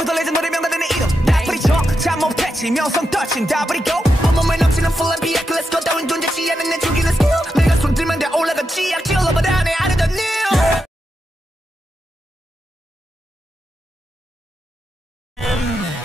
처음부터 레전더리 명단의 이름 다 뿌리쳐 잠못 패치 명성 떨친 다 버리고 온몸에 넘치는 full and 비약 Let's go 따윈 존재치 않은 내 죽이는 skill 내가 손들면 다 올라가 지약 질러보다 내 아래던 new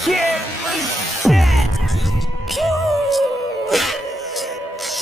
Yeah, set.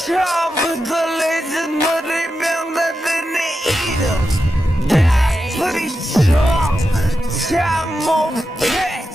처음부터 레전더리 명단의 이름 다 뿌리쳐 잠못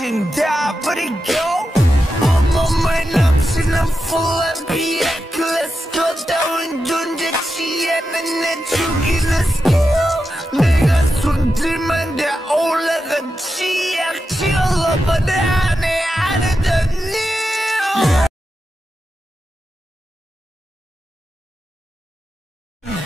and die, but it go. I'm on my nuts and I'm full of BX. Let's go down and do the she and then you get a skill. Nigga, so demand that all of the GX chill up and down and out of the new.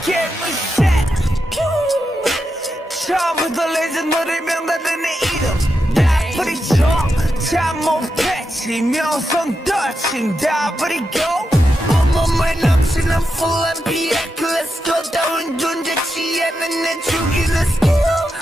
Get me set. Chop with the laser, no remember the name. 명단의 이름 다 뿌리쳐 잠못 패치 명성 떨친 다 버리고 온몸에 넘치는 full and 비약 Let's go 따윈 존재치 않은 내 죽이는 skill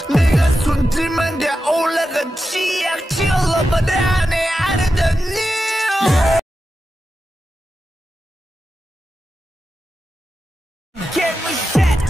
내가 손들만 다 올라가 지약 질러버려 내 아래던 new 게임을 set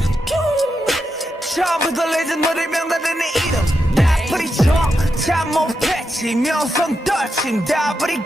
처음부터 레전더리 명단의 이름 다 뿌리쳐. 잠못 패치 명성 떨친 다. 버리고.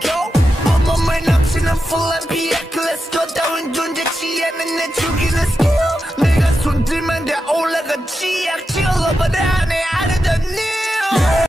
온몸에 넘치는 full and 비약 Let's go 따윈 존재치 않은 내 죽이는 skill. 내가 손들만 다 올라가 지약. 질러버려 내 아래던 new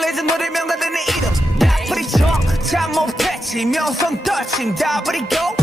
레전더리 명단의 이름 다 뿌리쳐. 잠못 패치 명성 떨친 다. 넘치는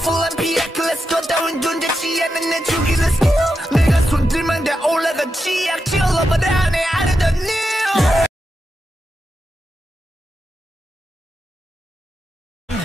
full and 비약 Let's go 따윈 존재치 않은 내 죽이는 skill 내가 손들만 다 올라가 지약 질러버려 내 아래던 new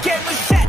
게임을 set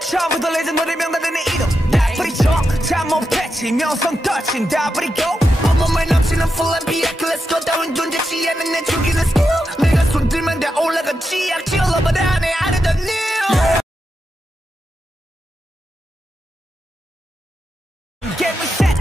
처음부터 레전더리 명단의 이름 다 뿌리쳐 잠못 패치 명성 떨친 다 버리고 온몸에 넘치는 full and 비약 Let's go 따윈 존재치 않은 내 죽이는 skill 게임을 set.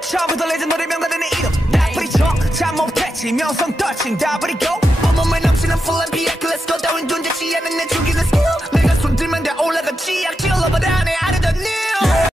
처음부터 레전더리 명단의 이름 다 뿌리쳐 잠못 패치 명성 떨친 다 버리고 온몸에 넘치는 full and 비약 Let's go 따윈 존재치 않은 내 죽이는 skill. 내가 손들만 다 올라가 지약 질러버려 내 아래던 new.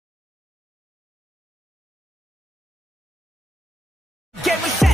게임을 set.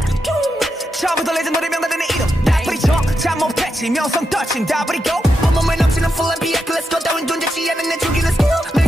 처음부터 레전더리 명단의 이름 다 뿌리쳐 잠못 패치 명성 떨친 다 버리고 온몸에 넘치는 full and 비약 Let's go 따윈 존재치 않은 내 죽이는 skill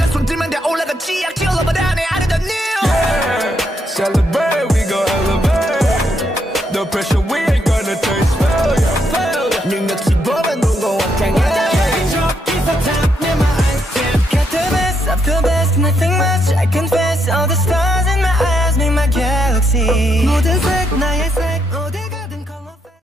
nothing much I confess. All the stars in my eyes make my galaxy. 모든 색 나의 색 어디가